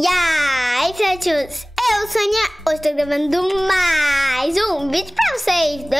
E aí, criaturas, eu, Sônia, hoje tô gravando mais um vídeo pra vocês do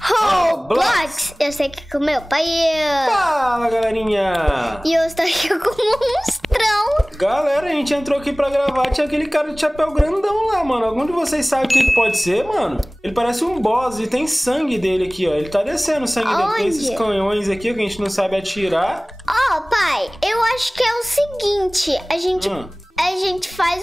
Roblox. Eu sei que com meu pai eu... Fala, galerinha! E eu estou aqui com um monstrão. Galera, a gente entrou aqui pra gravar, tinha aquele cara de chapéu grandão lá, mano. Algum de vocês sabe o que, que pode ser, mano? Ele parece um boss e tem sangue dele aqui, ó. Ele tá descendo o sangue dele. Tem esses canhões aqui que a gente não sabe atirar. Ó, pai, eu acho que é o seguinte, a gente... Hum. A gente faz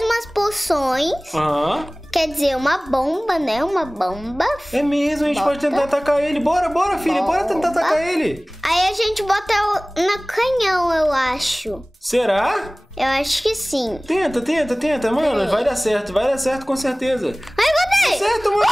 umas poções, Aham. quer dizer, uma bomba, né? Uma bomba. É mesmo, a gente Bota. pode tentar atacar ele. Bora, bora, filha, bora tentar atacar ele. Aí a gente bota o- no canhão, eu acho. Será? Eu acho que sim. Tenta, tenta, tenta, mano. Vai dar certo, vai dar certo com certeza. Ai, botei! Certo, mano.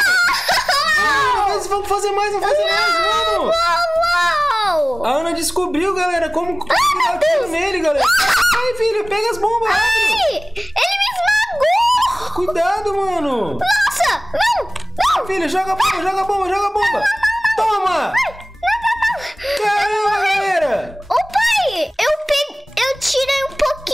Ah, mas vamos fazer mais, vamos fazer mais, mano. Uou, uou! A Ana descobriu, galera, como, como que dá tiro nele, galera. Ai, filha, pega as bombas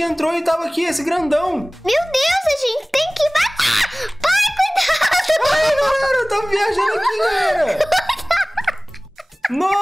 gente entrou e tava aqui, esse grandão. Meu Deus, a gente tem que matar. Pai, Ai, cuidado! galera, eu tava viajando aqui, galera. Nossa,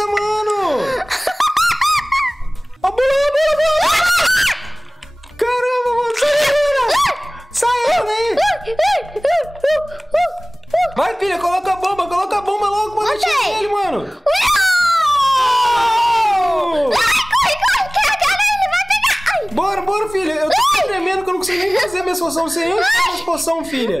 poções, filha.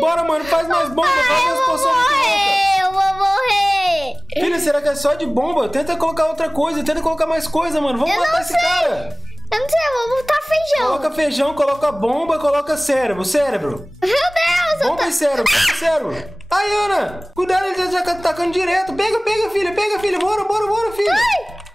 Bora, mano, faz mais bomba, faz Ai, mais poção. morrer, eu vou morrer. Filha, será que é só de bomba? Tenta colocar outra coisa, tenta colocar mais coisa, mano. Vamos Eu matar esse sei. cara. Eu não sei, eu vou botar feijão. Coloca feijão, coloca bomba, coloca cérebro. Cérebro. Meu Deus, eu Bomba e cérebro, bomba e cérebro. Ai, Ana. Cuidado, ele já tá atacando direto. Pega, pega, filha, pega, filha. Bora, bora, bora, filha.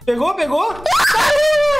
Pegou, pegou? Sai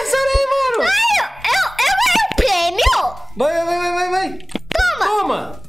sai mano. Ai, eu, eu, eu ganhei o prêmio. Vai, vai, vai, vai, vai. Toma. Toma.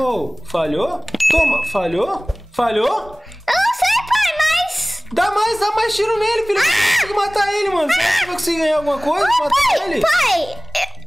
Oh, falhou? Toma, falhou? Falhou? Eu não sei, pai, mas... Dá mais, dá mais tiro nele, filho. Você consegue matar ele, mano. Será que você vai conseguir ganhar alguma coisa? Matar Pai, ele? pai,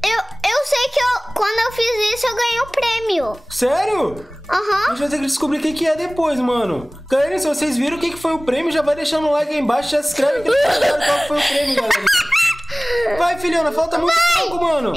eu, eu, eu sei que eu, quando eu fiz isso eu ganhei o prêmio. Sério? A Aham. gente vai ter que descobrir o que, que é depois, mano. Galera, se vocês viram o que, que foi o prêmio, já vai deixando o like aí embaixo, já se inscreve aqui no canal qual foi o prêmio, galera. Vai, filhona, falta muito pouco, mano.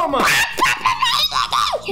Toma.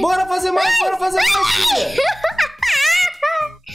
Bora fazer mais, bora fazer mais, filha.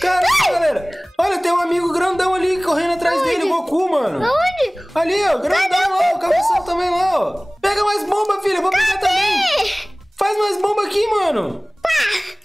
Caramba, galera. Olha, tem um amigo grandão ali correndo atrás dele, o Goku, mano. Onde? Ali, ó, grandão lá, o cabeção também lá, ó. Pega mais bomba, filha, eu vou pegar também. Faz mais bomba aqui, mano.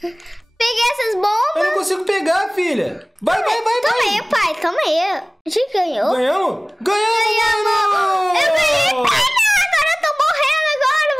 Peguei essas Eu bombas. não consigo pegar, filha. Vai, vai, vai, Toma vai. aí, pai, toma aí. A gente ganhou. Ganhamos? Ganhamos, mano! Eu ganhei prêmio, agora eu tô morrendo agora, eu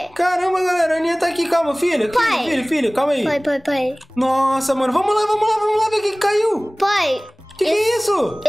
vou. Caramba, galera, a Aninha tá aqui, calma, filha. Pai. Filha, filha, filha, calma aí. Pai, pai, pai. Nossa, mano, vamos lá, vamos lá, vamos lá ver o que caiu. Pai, Que que é isso?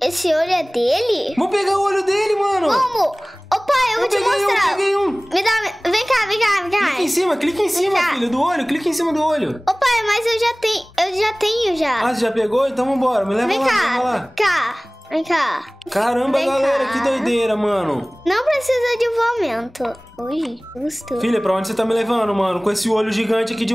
esse olho é dele? Vamos pegar o olho dele, mano. Como? Ô pai, eu vou Eu te peguei um, mostrar. peguei um. Me dá, vem cá, vem cá, vem cá. Clica em cima, clica em cima, cá. filha, do olho, clica em cima do olho. Ô pai, mas eu já tenho, eu já tenho já. Ah, você já pegou? Então vambora, me leva vem lá, cá, leva lá. vem cá, vem cá. Caramba, Vem galera, cá. que doideira, mano. Não precisa de voamento. Ui, custo. Filha, pra onde você tá me levando, mano? Com esse olho gigante aqui de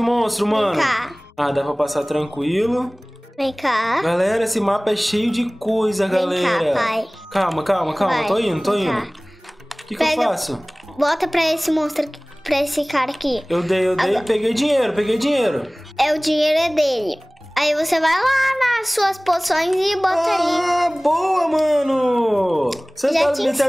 monstro, mano. Vem cá, Ah, dá pra passar tranquilo. vem cá. Galera, esse mapa é cheio de coisa, Vem galera. cá, pai. Calma, calma, calma. Vai, tô indo, tô vem indo. O que, que eu faço? Bota pra esse monstro, aqui, pra esse cara aqui. Eu dei, eu dei, Agora- peguei dinheiro, peguei dinheiro. É o dinheiro é dele. Aí você vai lá nas suas poções e bota ali. Ah, boa, mano! Você Já pode te me ensino.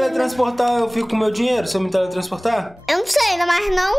teletransportar, eu fico com meu dinheiro se eu me teletransportar? Eu não sei, mas não.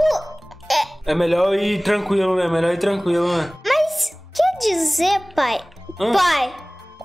É, É melhor ir tranquilo, né? Melhor ir tranquilo, né? mas quer dizer, pai? Hum. Pai,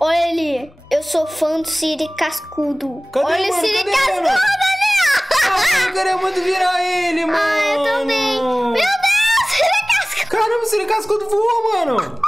olha ali. Eu sou fã do Siri Cascudo. Cadê, olha mano? o Siri Cadê, Cascudo mano? ali, ó. Ah, eu queria muito virar ele, mano! Ah, eu também. Meu Deus, Siri Cascudo. Caramba, esse cascudo voa, mano!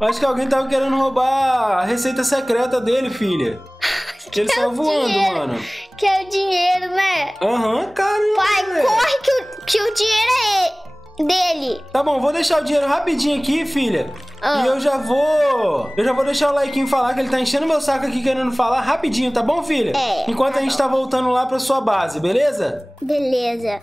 Acho que alguém tava querendo roubar a receita secreta dele, filha. Ele é saiu voando, dinheiro. mano. Que é o dinheiro, né? Aham, caramba. Pai, velho. corre que o, que o dinheiro é dele. Tá bom, vou deixar o dinheiro rapidinho aqui, filha. Ah. E eu já vou. Eu já vou deixar o Laikinho falar que ele tá enchendo meu saco aqui querendo falar rapidinho, tá bom, filha? É, Enquanto tá a gente tá voltando lá pra sua base, beleza? Beleza.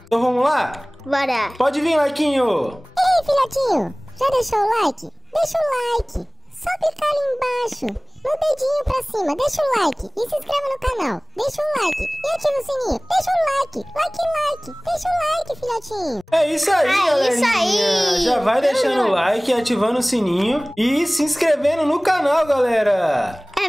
Então vamos lá? Bora. Pode vir, Laikinho. Ei, filhotinho, já deixou o like? Deixa o like. Só clicar ali embaixo, no dedinho pra cima, deixa o like e se inscreva no canal. Deixa o like e ativa o sininho. Deixa o like, like, like. Deixa o like, filhotinho. É isso aí, É galerinha. isso aí. Já vai deixando o like, ativando o sininho e se inscrevendo no canal, galera. É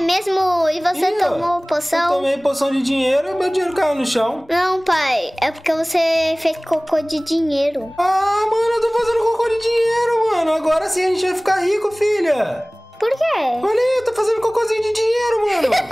mesmo? E você ó, tomou Eu poção? tomei poção de dinheiro e meu dinheiro caiu no chão. Não, pai. É porque você fez cocô de dinheiro. Ah, mano, eu tô fazendo cocô de dinheiro, mano. Agora sim a gente vai ficar rico, filha. Por quê? Olha aí, tô fazendo cocôzinho de dinheiro, mano.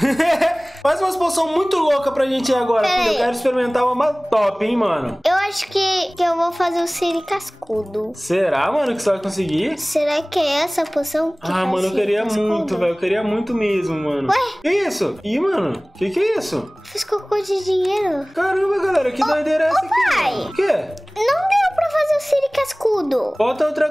Faz umas poção muito louca pra gente aí agora, Pera. Eu quero experimentar uma top, hein, mano. Eu acho que, que eu vou fazer o Siri cascudo. Será, mano, que você vai conseguir? Será que é essa poção que Ah, mano, eu queria cascudo? muito, velho. Eu queria muito mesmo, mano. Ué? Que isso? Ih, mano, que que é isso? Fiz cocô de dinheiro. Caramba, galera, que doideira é essa aqui? pai. O quê? Não deu pra fazer o Siri cascudo. Bota outra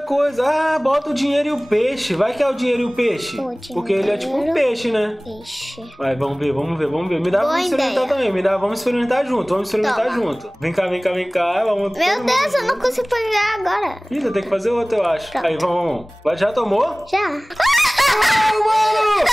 coisa. Ah, bota o dinheiro e o peixe. Vai que é o dinheiro e o peixe. O Porque ele é tipo um peixe, né? Ixi. Vai, vamos ver, vamos ver, vamos ver. Me dá, Boa vamos experimentar ideia. também. Me dá, vamos experimentar junto, vamos experimentar Toma. junto. Vem cá, vem cá, vem cá. Vamos Meu Deus, eu não consigo pegar agora. Ih, tem que fazer outro, eu acho. Pronto. Aí, vamos, vamos. Vai, Já tomou? Já. Ah, mano!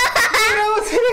Não, você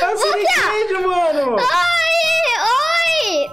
É o siriquejo, mano! Oi, oi,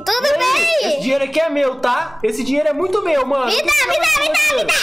tudo aí, Esse bem? dinheiro aqui é meu, tá? Esse dinheiro é muito meu, mano. Me dá, me dá, me dá, me dá.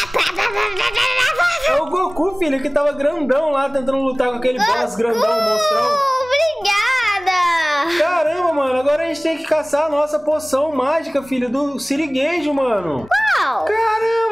É o Goku, filho, que tava grandão lá tentando lutar com aquele boss grandão, monstrão. Obrigada. Caramba, mano, agora a gente tem que caçar a nossa poção mágica, filho, do siriguejo, mano. Qual? Caramba,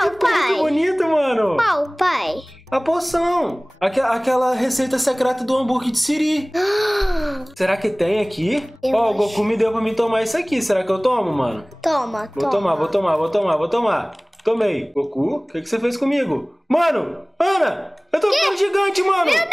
Qual, que pai? muito bonito, mano. Qual, pai? A poção. Aque- aquela receita secreta do hambúrguer de siri. Será que tem aqui? Eu Ó, o acho. Goku me deu pra mim tomar isso aqui. Será que eu tomo, mano? Toma, Vou toma. tomar, vou tomar, vou tomar, vou tomar. Tomei. Goku, o que, que você fez comigo? Mano, Ana, eu tô ficando gigante, mano. Meu Deus,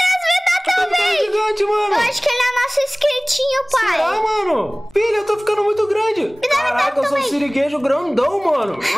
também. gigante, mano. Eu acho que ele é nosso inscritinho, pai. Será, mano? Filha, eu tô ficando muito grande. Caraca, eu sou um siriguejo grandão, mano. Meu Deus,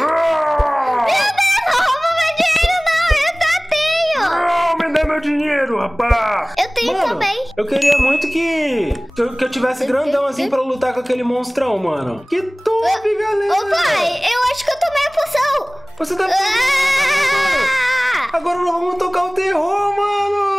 não rouba meu dinheiro, não. Eu já tenho. Não, me dá meu dinheiro, rapaz. Eu tenho Mano, também. Eu queria muito que, que, eu, eu tivesse grandão assim pra lutar com aquele monstrão, mano. Que top, galera. Ô, pai, eu acho que eu tomei a poção. Você tá... Ah! Agora nós vamos tocar o terror, mano!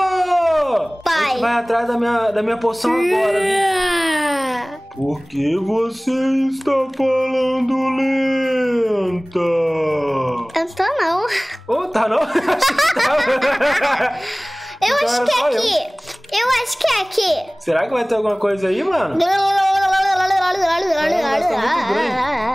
Pai. A gente vai atrás da minha, da minha poção agora. Ah! Por que você está falando lenta? Eu não tô, não. Ô, tá não? Tá. Eu Então acho que é eu. aqui. Eu acho que é aqui. Será que vai ter alguma coisa aí, mano? Tá.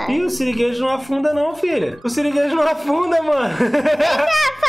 Ih, o siriguejo não afunda não, filha. O siriguejo não afunda, mano. Ah,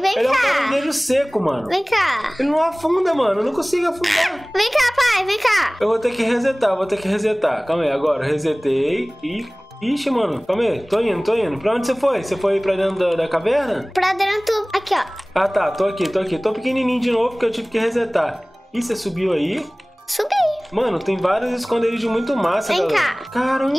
vem Ele é um cá. caranguejo seco, mano. Vem cá. Ele não afunda, mano. Eu não consigo afundar. Vem cá, pai, vem cá. Eu vou ter que resetar, vou ter que resetar. Calma aí, agora resetei e. Ixi, mano, calma aí, tô indo, tô indo. Pra onde você foi? Você foi pra dentro da, da caverna? Pra dentro. Aqui, ó. Ah tá, tô aqui, tô aqui. Tô pequenininho de novo porque eu tive que resetar. Ih, você subiu aí? Subi. Mano, tem vários esconderijos muito massa, Vem galera. cá. Caramba,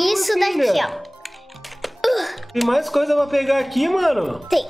Isso filha. daqui, ó. Tem mais coisa pra pegar aqui, mano. Tem.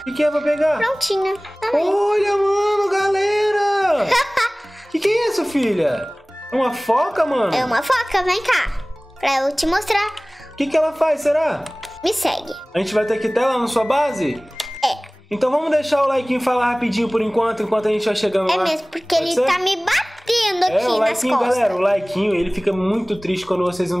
O que, é pra pegar? Prontinho. Também. Olha, mano, galera! que que é isso, filha? É uma foca, mano? É uma foca, vem cá. Pra eu te mostrar. O que, que ela faz, será? Me segue. A gente vai ter que ir até lá na sua base? É. Então vamos deixar o like falar rapidinho por enquanto, enquanto a gente vai chegando É lá. mesmo, porque Pode ele ser? tá me batendo aqui É, o nas likinho, costas. galera, o likinho, ele fica muito triste quando vocês não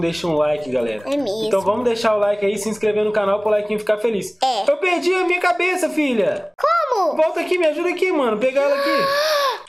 deixam um like, galera. É mesmo. Então vamos deixar o like aí, se inscrever no canal pro likinho ficar feliz. É. Eu perdi a minha cabeça, filha. Como? Volta aqui, me ajuda aqui, mano. Pegar ela aqui.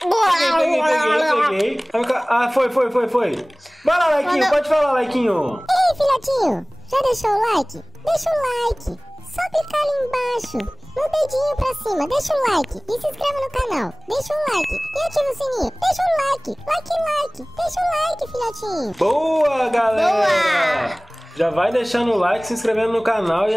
Peguei, peguei, peguei. Ah, foi, foi, foi, foi. Vai lá, Quando- pode falar, Laiquinho. Ei, filhotinho, já deixou o like? Deixa o like. Só clicar ali embaixo, no dedinho pra cima. Deixa o like e se inscreva no canal. Deixa o like e ativa o sininho. Deixa o like, like, like. Deixa o like, filhotinho. Boa, galera. Boa. Já vai deixando o like, se inscrevendo no canal e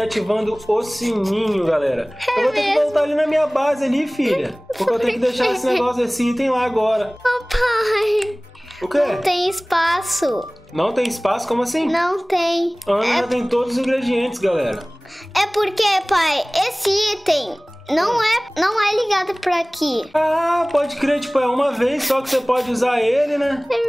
ativando o sininho, galera. Eu vou ter que mesmo. voltar ali na minha base ali, filha. Porque eu tenho que deixar esse negócio, esse item lá agora. Ô, pai. O quê? Não tem espaço. Não tem espaço? Como assim? Não tem. A Ana É, já tem todos os ingredientes, galera. É porque, pai, esse item não é, não é ligado pra aqui. Ah, pode crer, tipo, é uma vez só que você pode usar ele, né? É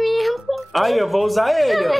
mesmo. Aí, eu vou usar ele, ó.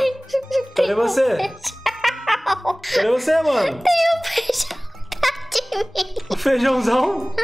Cadê você? Cadê você, mano? Tem um feijão atrás de mim. O feijãozão?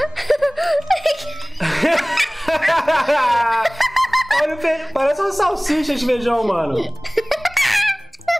Olha o feijão. Parece uma salsicha de feijão, mano.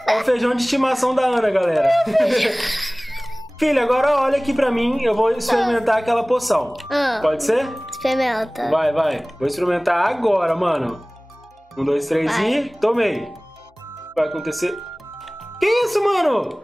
É o feijão de estimação da Ana, galera. Filha, agora olha aqui pra mim. Eu vou experimentar aquela poção. Ah. Pode ser? Experimenta. Vai, vai. Vou experimentar agora, mano. Um, dois, três Vai. e. Tomei. Vai acontecer. Que isso, mano?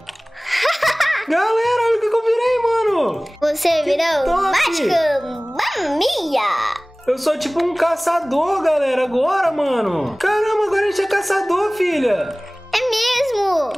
Galera, olha o que que eu virei, mano. Você virou top! mágica mamia. Eu sou tipo um caçador, galera, agora, mano. Caramba, agora a gente é caçador, filha.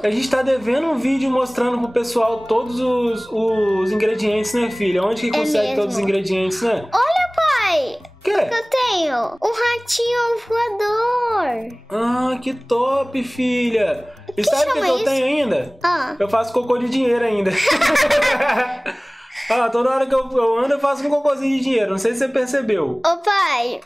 A gente tá devendo um vídeo mostrando pro pessoal todos os, os ingredientes, né, filha? Onde que É consegue mesmo. todos os ingredientes, né? Olha, pai. Que? Eu tenho um ratinho voador. Ah, que top, filha. E sabe o que, que eu isso? tenho ainda? Ah, Eu faço cocô de dinheiro ainda. ah, toda hora que eu, eu ando, eu faço um cocôzinho de dinheiro. Não sei se você percebeu. ô pai,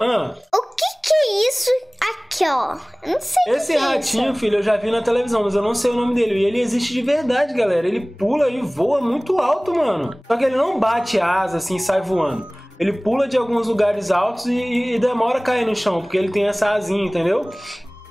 Ah, o que que é isso aqui, ó? Eu não sei o esse que é ratinho, isso. filho, eu já vi na televisão, mas eu não sei o nome dele. E ele existe de verdade, galera. Ele pula e voa muito alto, mano. Só que ele não bate asa assim e sai voando. Ele pula de alguns lugares altos e, e demora a cair no chão, porque ele tem essa asinha, entendeu?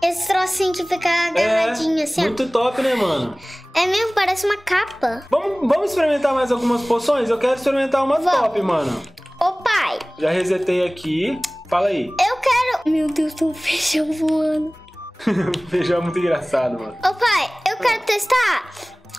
Esse trocinho que fica agarradinho assim, ó. É, muito top, né, mano? É mesmo, parece uma capa. Vamos, vamos experimentar mais algumas poções? Eu quero experimentar uma Vamos. top, mano. Ô pai, Já resetei aqui. Fala aí. eu quero. Meu Deus, tem um feijão voando. Feijão é muito engraçado, mano. Ô pai, eu quero testar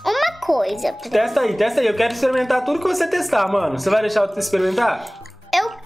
uma coisa. Testa aí, testa aí. Eu quero experimentar tudo que você testar, mano. Você vai deixar eu experimentar?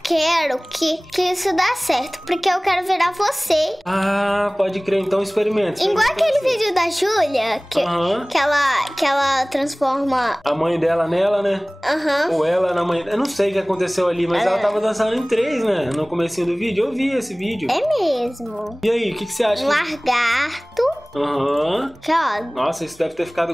Quero que, que isso dá certo, porque eu quero virar você. Ah, pode crer. Então experimenta. Igual aquele você. vídeo da Júlia, que, que, ela, que ela transforma. A mãe dela nela, né? Aham. Ou ela na mãe... Eu não sei o que aconteceu ali, mas É. ela tava dançando em três, né? No comecinho do vídeo. Eu vi esse vídeo. É mesmo. E aí, o que, que você acha? Um lagarto. Aham. Ó, Nossa, isso deve ter ficado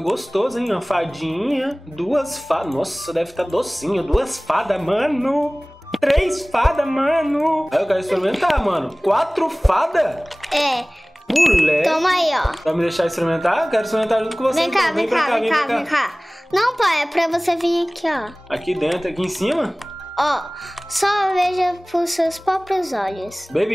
gostoso, hein? Uma fadinha, duas fadas. Nossa, deve estar docinho. Duas fadas, mano. Três fadas, mano. Aí eu quero experimentar, mano. Quatro fadas? é. Moleque. Toma aí, ó. Vai me deixar experimentar? Eu quero experimentar junto com você. Vem cá, então. vem pra cá, vem cá, vem cá. Não, pai, é pra você vir aqui, ó. Aqui dentro, aqui em cima? Ó, só veja por seus próprios olhos. Baby,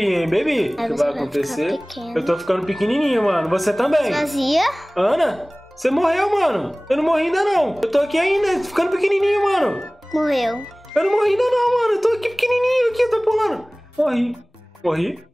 hein, baby? O que vai acontecer? Eu tô ficando pequenininho, mano. Você também. Vazia. Ana, você morreu, mano. Eu não morri ainda, não. Eu tô aqui ainda, ficando pequenininho, mano. Morreu. Eu não morri ainda não, mano. Eu tô aqui pequenininho, aqui, eu tô pulando. Morri. Morri?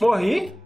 Morri?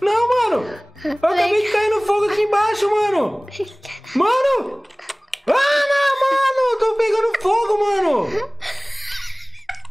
Não, mano. Eu acabei de cair no fogo aqui embaixo, mano. Mano! Ah, não, mano. Eu tô pegando fogo, mano.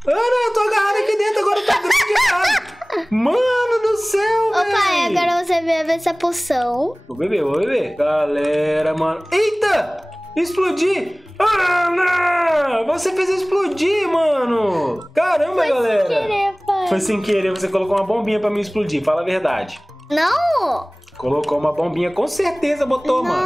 Ana, eu tô agarrado aqui dentro, agora eu tô grande errado. Mano do céu, pai, velho. agora você bebe essa poção. Vou beber, vou beber. Galera, mano. Eita! Explodir! Ana! Você fez eu explodir, mano! Caramba, galera! Querer, pai. Foi sem querer, você colocou uma bombinha pra mim explodir, fala a verdade. Não! Colocou uma bombinha, com certeza botou, mano.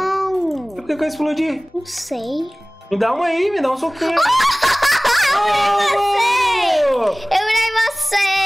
Não! Por que, que eu explodi? Não sei. Me dá uma aí, me dá um soquinho. Oh, mano! Eu virei você!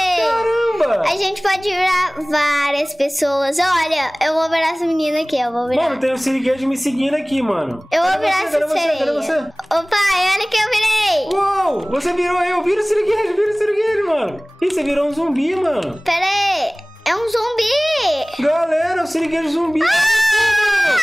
A gente pode virar várias pessoas. Olha, eu vou virar essa menina aqui, eu vou virar. Mano, tem um siriguejo me seguindo aqui, mano. eu vou Cadê virar você? essa Cadê você? Cadê você? Ô pai, olha que eu virei! Uou! Você virou eu! Vira o siriguejo, vira o siriguejo, mano! Ih, você virou um zumbi, mano! Pera aí, é um zumbi! Galera, o siriguejo zumbi! Ah,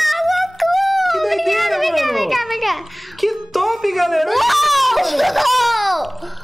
Que louco! doideira, Vem cá, mano! vem cá, vem cá! Que top, galera! Oh!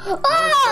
Vai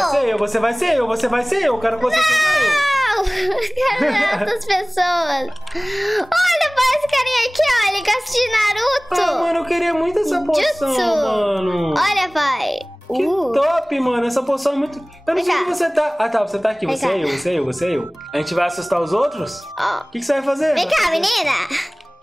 Oh! ser eu, você vai ser eu, você vai ser eu, quero que você seja eu! Quero ver outras pessoas! Olha, pai, esse carinha aqui, ele gosta de Ah, Naruto! mano, eu queria muito essa poção, Jutsu. mano! Olha, pai! Que Uh. top, mano! Essa poção é muito. Eu não sei onde você tá. Ah, tá, você tá aqui. Você é eu, você é eu, você é eu. A gente vai assustar os outros? O que, que você vai fazer? Vem cá, menina!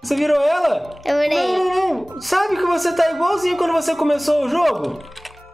Você virou ela? Eu virei. Não, não, não. Sabe que você tá igualzinho quando você começou o jogo?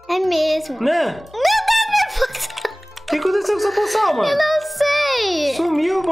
É mesmo. Né? Meu Deus, minha poção! O que aconteceu com essa poção, mano? Eu não sei! Sumiu,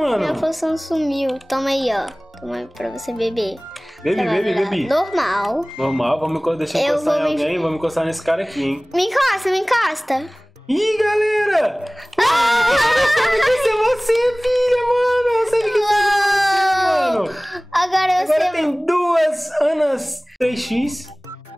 poção sumiu. Toma aí, ó. Toma aí pra você beber. Bebe, bebe, bebe. Normal. Normal, vamos enco- deixa eu encostar vou em me- alguém, vamos encostar nesse cara aqui, hein? Me encosta, me encosta. Ih, galera! Ah, eu sabia que ia ser você, filha, mano! Eu sabia que ia você, mano! Agora eu Agora sei. tem duas Anas 3x.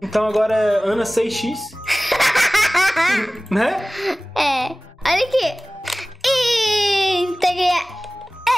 Então agora é Ana 6x. né? É. Olha aqui. Então,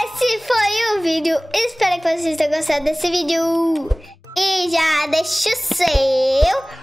esse foi o vídeo. Espero que vocês tenham gostado desse vídeo. E já deixa o seu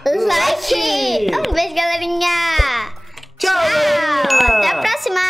like. Like. Um beijo, galerinha. Tchau, Tchau. Até a próxima.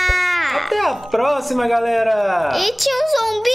Até a próxima, galera! E tinha um zumbi.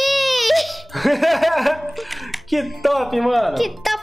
que top, mano! Que top.